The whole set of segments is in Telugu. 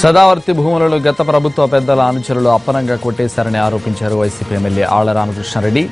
సదావర్తి భూములను గత ప్రభుత్వ పెద్దల అనుచరులు అప్పనంగా కొట్టేశారని ఆరోపించారు వైసీపీ ఎమ్మెల్యే ఆళ్ళ రామకృష్ణారెడ్డి.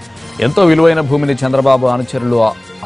ఎంతో విలువైన భూమిని చంద్రబాబు అనుచరులు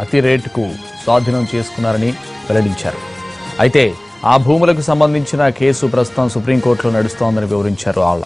అతి రేటుకు స్వాధీనం చేసుకున్నారని వెల్లడించారు. అయితే ఆ భూములకు సంబంధించిన కేసు ప్రస్తుతం సుప్రీంకోర్టులో నడుస్తోందని వివరించారు ఆళ్ళ.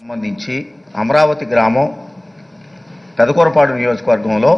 సంబంధించి అమరావతి గ్రామం పెదకూరపాడు నియోజకవర్గంలో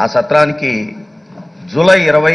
ఆ సత్రానికి జూలై ఇరవై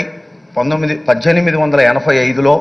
పంతొమ్మిది పద్దెనిమిది వందల ఎనభై ఐదులో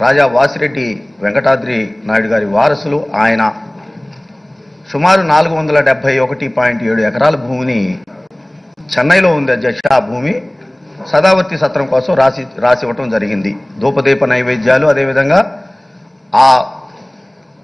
రాజా వాసిరెడ్డి వెంకటాద్రి నాయుడు గారి వారసులు ఆయన సుమారు నాలుగు వందల డెబ్బై ఒకటి పాయింట్ ఏడు ఎకరాల భూమిని చెన్నైలో ఉంది అధ్యక్ష. ఆ భూమి సదావర్తి సత్రం కోసం రాసి రాసి ఇవ్వటం జరిగింది. ధూపదీప నైవేద్యాలు అదేవిధంగా ఆ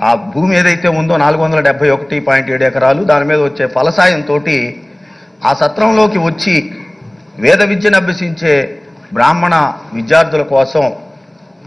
ఆ భూమి ఏదైతే ఉందో నాలుగు వందల డెబ్బై ఒకటి పాయింట్ ఏడు ఎకరాలు దాని మీద వచ్చే ఫలసాయంతో ఆ సత్రంలోకి వచ్చి వేద విద్యను అభ్యసించే బ్రాహ్మణ విద్యార్థుల కోసం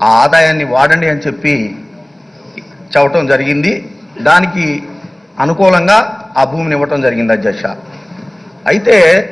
ఆ ఆదాయాన్ని వాడండి అని చెప్పి చెప్పటం జరిగింది. దానికి అనుకూలంగా ఆ భూమిని ఇవ్వటం జరిగింది అధ్యక్ష. అయితే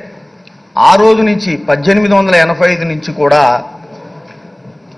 ఆ రోజు నుంచి పద్దెనిమిది వందల ఎనభై ఐదు నుంచి కూడా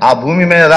ఆ భూమి మీద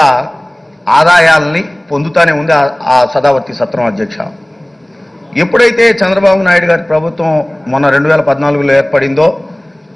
ఆదాయాలని పొందుతానే ఉంది ఆ- ఆ సదావర్తి సత్రం అధ్యక్ష. ఎప్పుడైతే చంద్రబాబు నాయుడు గారి ప్రభుత్వం మొన్న రెండు వేల పద్నాలుగులో ఏర్పడిందో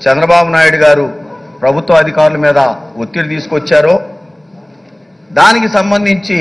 చంద్రబాబు నాయుడు గారు ప్రభుత్వ అధికారుల మీద ఒత్తిడి తీసుకొచ్చారో దానికి సంబంధించి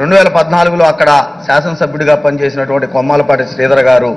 రెండు వేల పద్నాలుగులో అక్కడ శాసనసభ్యుడిగా పనిచేసినటువంటి కొమ్మాలపాటి శ్రీధర్ గారు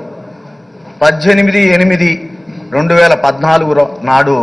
పద్దెనిమిది ఎనిమిది రెండు వేల పద్నాలుగు నాడు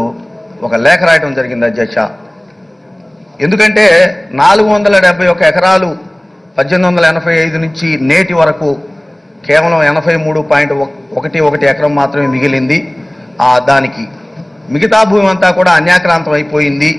ఒక లేఖ రాయటం జరిగింది అధ్యక్ష. ఎందుకంటే నాలుగు వందల డెబ్బై ఒక ఎకరాలు పద్దెనిమిది వందల ఎనభై ఐదు నుంచి నేటి వరకు కేవలం ఎనభై మూడు పాయింట్ ఒకటి ఒకటి ఎకరం మాత్రమే మిగిలింది. ఆ దానికి మిగతా భూమి అంతా కూడా అన్యాక్రాంతం అయిపోయింది.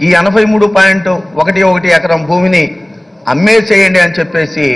ఈ ఎనభై మూడు పాయింట్ ఒకటి ఒకటి ఎకరం భూమిని అమ్మేసేయండి అని చెప్పేసి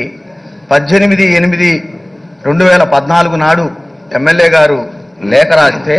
పద్దెనిమిది ఎనిమిది రెండు వేల పద్నాలుగు నాడు ఎమ్మెల్యే గారు లేఖ రాస్తే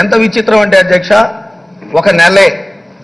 ఎంత విచిత్రం అంటే అధ్యక్ష ఒక నెలే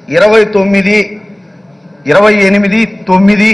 ఇరవై తొమ్మిది ఇరవై ఎనిమిది తొమ్మిది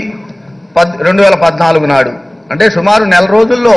పద్ రెండు వేల పద్నాలుగు నాడు. అంటే సుమారు నెల రోజుల్లో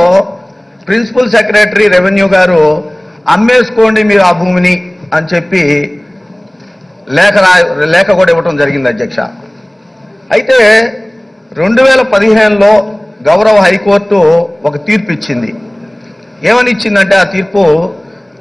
ప్రిన్సిపల్ సెక్రటరీ రెవెన్యూ గారు అమ్మేసుకోండి మీరు ఆ భూమిని అని చెప్పి లేఖ రా లేఖ కూడా ఇవ్వటం జరిగింది అధ్యక్ష. అయితే రెండు వేల పదిహేనులో గౌరవ హైకోర్టు ఒక తీర్పు ఇచ్చింది. ఏమని ఇచ్చిందంటే ఆ తీర్పు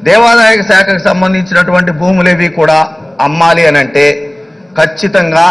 దేవాదాయ శాఖకు సంబంధించినటువంటి భూములేవి కూడా అమ్మాలి అని అంటే ఖచ్చితంగా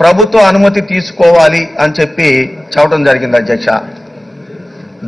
ప్రభుత్వ అనుమతి తీసుకోవాలి అని చెప్పి చెప్పడం జరిగింది అధ్యక్ష.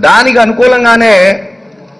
దానికి అనుకూలంగానే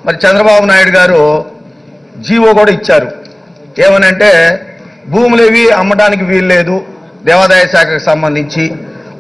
మరి చంద్రబాబు నాయుడు గారు జీవో కూడా ఇచ్చారు. ఏమనంటే భూములు ఇవి అమ్మడానికి వీల్లేదు దేవాదాయ శాఖకు సంబంధించి.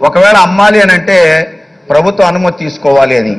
ఒకవేళ అమ్మాలి అని అంటే ప్రభుత్వ అనుమతి తీసుకోవాలి అని.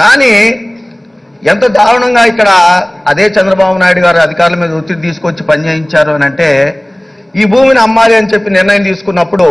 కానీ ఎంత దారుణంగా ఇక్కడ అదే చంద్రబాబు నాయుడు గారు అధికారుల మీద ఒత్తిడి తీసుకొచ్చి పనిచేయించారు అని అంటే ఈ భూమిని అమ్మాలి అని చెప్పి నిర్ణయం తీసుకున్నప్పుడు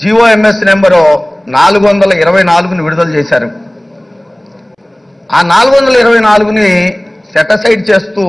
జిఓఎంఎస్ నెంబరు నాలుగు వందల ఇరవై నాలుగుని విడుదల చేశారు. ఆ నాలుగు వందల ఇరవై నాలుగుని సెటసైడ్ చేస్తూ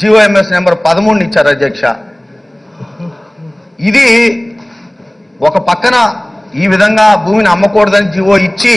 జిఓఎంఎస్ నెంబర్ పదమూడుని ఇచ్చారు అధ్యక్ష. ఇది ఒక పక్కన ఈ విధంగా భూమిని అమ్మకూడదని జివో ఇచ్చి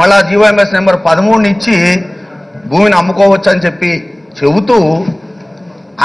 మళ్ళా జిఓఎంఎస్ నెంబర్ పదమూడుని ఇచ్చి భూమిని అమ్ముకోవచ్చు అని చెప్పి చెబుతూ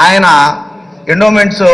ఆయన ఎండోమెంట్స్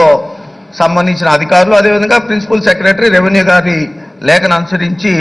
సంబంధించిన అధికారులు అదేవిధంగా ప్రిన్సిపల్ సెక్రటరీ రెవెన్యూ గారి లేఖను అనుసరించి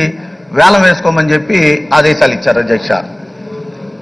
వేలం వేసుకోమని చెప్పి ఆదేశాలు ఇచ్చారు అధ్యక్ష.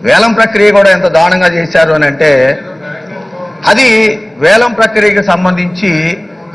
వేలం ప్రక్రియ కూడా ఎంత దారుణంగా చేశారు అని అంటే అది వేలం ప్రక్రియకి సంబంధించి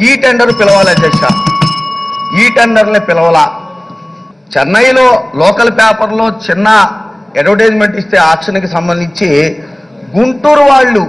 ఈ టెండర్ పిలవాలి అధ్యక్ష ఈ టెండర్ని పిలవలా. చెన్నైలో లోకల్ పేపర్లో చిన్న అడ్వర్టైజ్మెంట్ ఇస్తే ఆక్షన్కి సంబంధించి గుంటూరు వాళ్ళు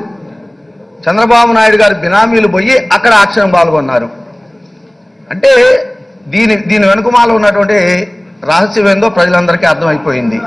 చంద్రబాబు నాయుడు గారి బినామీలు పోయి అక్కడ ఆక్షన్ పాల్గొన్నారు. అంటే దీని దీని వెనుకమాల ఉన్నటువంటి రహస్యం ఏందో ప్రజలందరికీ అర్థమైపోయింది.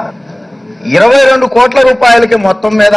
ఇరవై రెండు కోట్ల రూపాయలకి మొత్తం మీద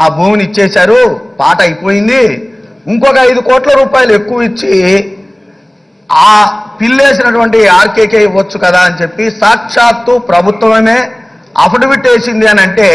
ఆ భూమిని ఇచ్చేశారు. పాట అయిపోయింది. ఇంకొక ఐదు కోట్ల రూపాయలు ఎక్కువ ఇచ్చి ఆ పిల్లేసినటువంటి ఆర్కేకే ఇవ్వచ్చు కదా అని చెప్పి సాక్షాత్తు ప్రభుత్వమే అఫిడవిట్ వేసింది అని అంటే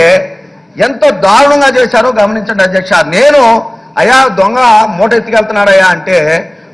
ఎంత దారుణంగా చేశారో గమనించండి అధ్యక్ష. నేను అయ్యా దొంగ మూట ఎత్తుకెళ్తున్నాడయ్యా అంటే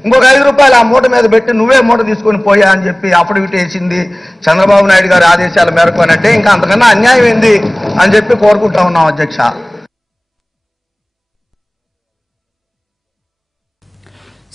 ఇంకొక ఐదు రూపాయలు ఆ మూట మీద పెట్టి నువ్వే మూట తీసుకొని పోయా అని చెప్పి అఫిడవిట్ వేసింది. చంద్రబాబు నాయుడు గారి ఆదేశాల మేరకు అని అంటే ఇంకా అంతకన్నా అన్యాయం ఏంది అని చెప్పి కోరుకుంటా ఉన్నాం అధ్యక్ష.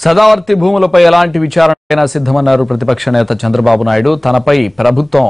సదావర్తి భూములపై ఎలాంటి విచారణైనా సిద్ధమన్నారు ప్రతిపక్ష నేత చంద్రబాబు నాయుడు. తనపై ప్రభుత్వం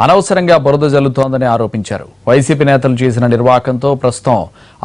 అనవసరంగా బురద జల్లుతోందని ఆరోపించారు. వైసీపీ నేతలు చేసిన నిర్వాకంతో ప్రస్తుతం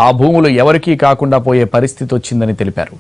ఆ భూములు ఎవరికీ కాకుండా పోయే పరిస్థితి వచ్చిందని తెలిపారు.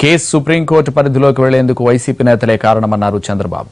కేసు సుప్రీంకోర్టు పరిధిలోకి వెళ్ళేందుకు వైసీపీ నేతలే కారణమన్నారు చంద్రబాబు.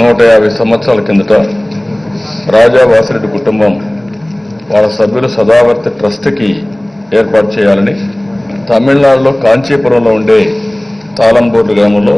నూట యాభై సంవత్సరాల కిందట రాజా వాసిరెడ్డి కుటుంబం వాళ్ళ సభ్యులు సదావర్తి ట్రస్ట్కి ఏర్పాటు చేయాలని తమిళనాడులో కాంచీపురంలో ఉండే తాళంబోర్డు గ్రామంలో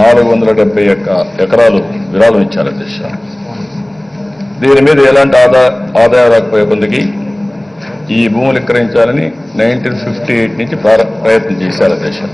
నాలుగు వందల డెబ్బై ఒక్క ఎకరాలు విరాళం ఇచ్చారు అధ్యక్ష. దీని మీద ఎలాంటి ఆదా ఆదాయం రాకపోయే కొందికి ఈ భూములు విక్రయించాలని నైన్టీన్ ఫిఫ్టీ ఎయిట్ నుంచి ప్రయత్నం చేశారు దేశం.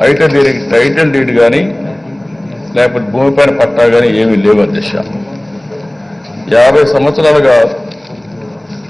అయితే దీనికి టైటిల్ డీడ్ కానీ లేకపోతే భూమిపైన పట్టా కానీ ఏమీ లేవు అధ్యక్ష యాభై సంవత్సరాలుగా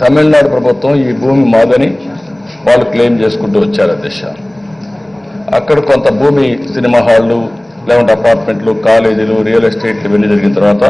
తమిళనాడు ప్రభుత్వం ఈ భూమి మాదని వాళ్ళు క్లెయిమ్ చేసుకుంటూ వచ్చారు అధ్యక్ష అక్కడ కొంత భూమి సినిమా హాళ్ళు లేకుంటే అపార్ట్మెంట్లు కాలేజీలు రియల్ ఎస్టేట్లు ఇవన్నీ జరిగిన తర్వాత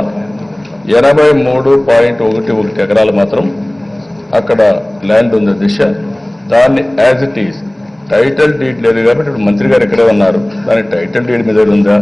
ఎనభై మూడు పాయింట్ ఒకటి ఒకటి ఎకరాలు మాత్రం అక్కడ ల్యాండ్ ఉంది దిశ దాన్ని as it is title deed లేదు కాబట్టి ఇప్పుడు మంత్రి గారు ఇక్కడే ఉన్నారు. దాని టైటిల్ డీడ్ మీద ఉందా?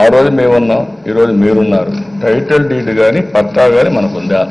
ఆ రోజు మేమున్నాం ఈ రోజు మీరున్నారు. టైటిల్ డీడ్ కానీ పట్టా కానీ మనకు ఉందా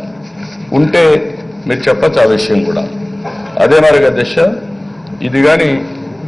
ఉంటే మీరు చెప్పచ్చు ఆ విషయం కూడా. అదే మరి దిశ ఇది కానీ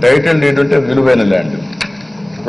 టైటిల్ డీడ్ ఉంటే విలువైన ల్యాండ్.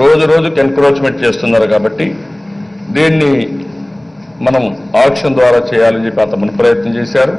రోజు రోజుకి ఎన్క్రోచ్మెంట్ చేస్తున్నారు కాబట్టి దీన్ని మనం ఆక్షన్ ద్వారా చేయాలని చెప్పి అంత ప్రయత్నం చేశారు.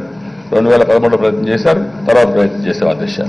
రెండు వేల పదమూడు ప్రయత్నం చేశారు తర్వాత ప్రయత్నం చేశారు అధ్యక్ష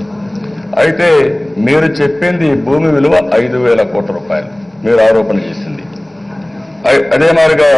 అయితే మీరు చెప్పింది భూమి విలువ ఐదు వేల కోట్ల రూపాయలు మీరు ఆరోపణ చేసింది. అదే మాదిరిగా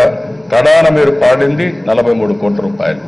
కడాన మీరు పాడింది నలభై మూడు కోట్ల రూపాయలు.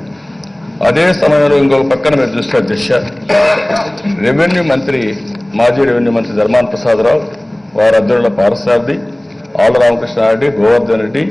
అదే సమయంలో ఇంకొక పక్కన మీరు చూస్తే అధ్యక్ష రెవెన్యూ మంత్రి మాజీ రెవెన్యూ మంత్రి ధర్మాన ప్రసాదరావు వారి అధ్యక్షుల పారసారథి ఆళ్ళ రామకృష్ణారెడ్డి గోవర్ధన్ రెడ్డి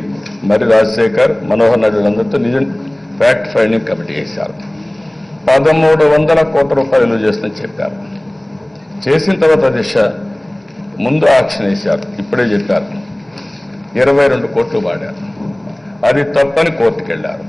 మరి రాజశేఖర్ మనోహర్ నాయుడు అందరితో నిజం ఫ్యాక్ట్ ఫైండింగ్ కమిటీ వేశారు. పదమూడు వందల కోట్ల రూపాయలు విలువ చెప్పారు. చేసిన తర్వాత దిశ ముందు ఆక్షన్ వేశారు. ఇప్పుడే చెప్పారు. ఇరవై రెండు కోట్లు వాడారు. అది తప్పని కోర్టుకు వెళ్ళారు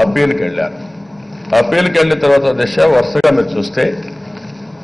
అప్పీల్కి వెళ్ళారు. అప్పీల్కి వెళ్ళిన తర్వాత దిశ వరుసగా మీరు చూస్తే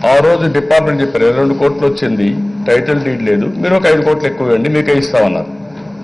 ఆ రోజు డిపార్ట్మెంట్ చెప్పారు ఇరవై రెండు కోట్లు వచ్చింది టైటిల్ డీడ్ లేదు మీరు ఒక ఐదు కోట్లు ఎక్కువ ఇవ్వండి మీకే ఇస్తామన్నారు.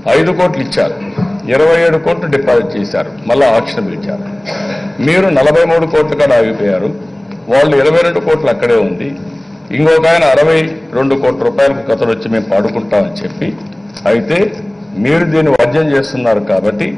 ఐదు కోట్లు ఇచ్చారు. ఇరవై ఏడు కోట్లు డిపాజిట్ చేశారు. మళ్ళీ ఆక్షన్ పిలిచారు. మీరు నలభై మూడు కోట్ల కాడ ఆగిపోయారు. వాళ్ళు ఇరవై రెండు కోట్లు అక్కడే ఉంది. ఇంకొక ఆయన అరవై రెండు కోట్ల రూపాయలకు కథలు వచ్చి మేము పాడుకుంటామని చెప్పి అయితే మీరు దీన్ని వర్జం చేస్తున్నారు కాబట్టి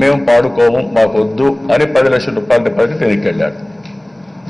మేము పాడుకోము మాకు వద్దు అని పది లక్షల రూపాయల డిపాజిట్ వెనక్కి వెళ్ళాడు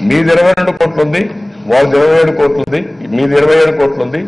మీది ఇరవై రెండు కోట్లు ఉంది వాళ్ళది ఇరవై ఏడు కోట్లు ఉంది మీది ఇరవై ఏడు కోట్లు ఉంది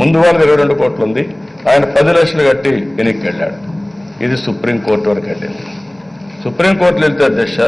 ముందు వాళ్ళది ఇరవై రెండు కోట్లు ఉంది ఆయన పది లక్షలు కట్టి వెనక్కి వెళ్ళాడు. ఇది సుప్రీంకోర్టు వరకు వెళ్ళింది. సుప్రీంకోర్టులో వెళ్తే అధ్యక్ష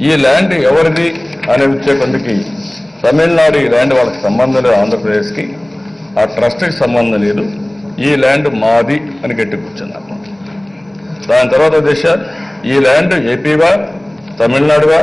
ఈ ల్యాండ్ ఎవరిది అని వచ్చే తమిళనాడు ఈ ల్యాండ్ వాళ్ళకి సంబంధం లేదు ఆంధ్రప్రదేశ్కి. ఆ ట్రస్ట్కి సంబంధం లేదు. ఈ ల్యాండ్ మాది అని గట్టి కూర్చున్నాను దాని తర్వాత దిశ ఈ ల్యాండ్ ఏపీవా తమిళనాడుగా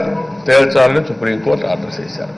తేల్చాలని సుప్రీంకోర్టు ఆర్డర్ చేశారు.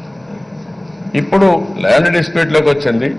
ఇప్పుడు ల్యాండ్ డిస్ప్యూట్లోకి వచ్చింది.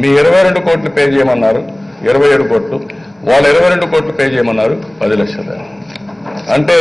మీ ఇరవై రెండు కోట్లు పే చేయమన్నారు. ఇరవై ఏడు కోట్లు. వాళ్ళు ఇరవై రెండు కోట్లు పే చేయమన్నారు పది లక్షలు. అంటే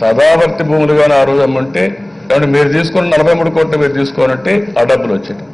సదావర్తి భూములు కానీ ఆ రోజు అమ్మంటే కాబట్టి మీరు తీసుకున్న నలభై మూడు కోట్లు మీరు తీసుకోనంటే ఆ డబ్బులు వచ్చేటి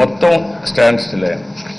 మొత్తం స్టాండ్ స్టిల్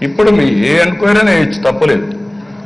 ఇప్పుడు మీ ఏ ఎంక్వైరీ వేయచ్చు తప్పలేదు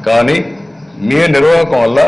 కానీ మీ నిర్వాహకం వల్ల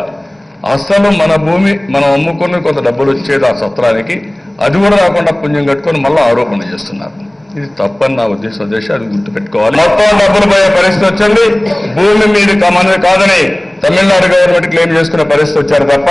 అసలు మన భూమి మనం అమ్ముకుని కొంత డబ్బులు వచ్చేది ఆ సత్రానికి. అది కూడా రాకుండా పుణ్యం కట్టుకొని మళ్ళీ ఆరోపణ చేస్తున్నారు. ఇది తప్పని నా ఉద్దేశం ఉద్దేశం అది గుర్తుపెట్టుకోవాలి. మొత్తం డబ్బులు పోయే పరిస్థితి వచ్చింది. భూమి మీద కా- మనది కాదని తమిళనాడు గవర్నమెంట్ క్లెయిమ్ చేసుకునే పరిస్థితి వచ్చారు తప్ప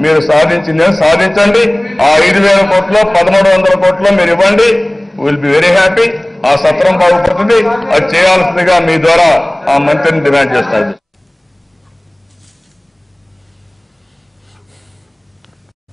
మీరు సాధించింది సాధించండి. ఆ ఐదు వేల కోట్లో పదమూడు వందల కోట్లో మీరు ఇవ్వండి. విల్ బి వెరీ హ్యాపీ ఆ సత్రం బాగుపడుతుంది. అది చేయాల్సిందిగా మీ ద్వారా ఆ మంత్రిని డిమాండ్ చేస్తారు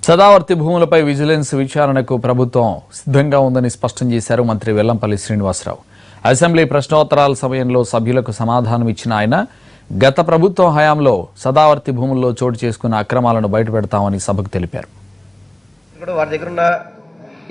సదావర్తి భూములపై విజిలెన్స్ విచారణకు ప్రభుత్వం సిద్ధంగా ఉందని స్పష్టం చేశారు మంత్రి వెల్లంపల్లి శ్రీనివాసరావు. అసెంబ్లీ ప్రశ్నోత్తరాల సమయంలో సభ్యులకు సమాధానం ఇచ్చిన ఆయన గత ప్రభుత్వం హయాంలో సదావర్తి భూముల్లో చోటు చేసుకున్న అక్రమాలను బయటపెడతామని సభకు తెలిపారు. ఇప్పుడు వారి దగ్గర ఉన్న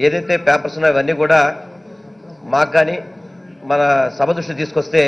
ఏదైతే పేపర్స్ ఉన్నాయో అవన్నీ కూడా మాకు కానీ మన సభ దృష్టి తీసుకొస్తే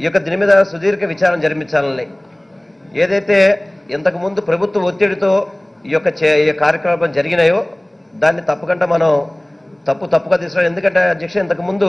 ఈ యొక్క దీని మీద సుదీర్ఘ విచారణ జరిపించాలని. ఏదైతే ఇంతకుముందు ప్రభుత్వ ఒత్తిడితో ఈ యొక్క చే- ఈ కార్యక్రమం జరిగినాయో దాన్ని తప్పకుండా మనం తప్పు తప్పుగా తీసుకోవాలి ఎందుకంటే అధ్యక్ష ఇంతకుముందు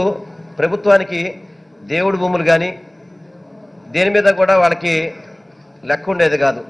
ప్రభుత్వానికి దేవుడి భూములు కానీ దేని మీద కూడా వాళ్ళకి లెక్క ఉండేది కాదు.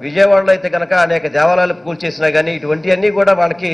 విజయవాడలో అయితే కనుక అనేక దేవాలయాలు కూల్చేసినా కానీ ఇటువంటివన్నీ కూడా వాళ్ళకి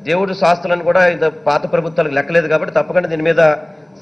దేవుడు శాస్త్రాలను కూడా ఇంత పాత ప్రభుత్వాలకు లెక్కలేదు కాబట్టి తప్పకుండా దీని మీద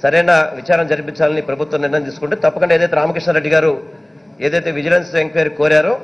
సరైన విచారం జరిపించాలని ప్రభుత్వం నిర్ణయం తీసుకుంటే తప్పకుండా ఏదైతే రామకృష్ణారెడ్డి గారు ఏదైతే విజిలెన్స్ ఎంక్వైరీ కోరారో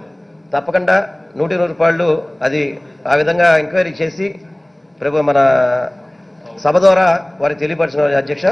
తప్పకుండా నూటి నూరు రూపాయలు అది ఆ విధంగా ఎంక్వైరీ చేసి ప్రభు మన సభ ద్వారా వారికి తెలియపరిచిన అధ్యక్ష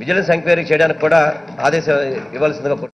విజిలెన్స్ ఎంక్వైరీ చేయడానికి కూడా ఆదేశం ఇవ్వాల్సిందిగా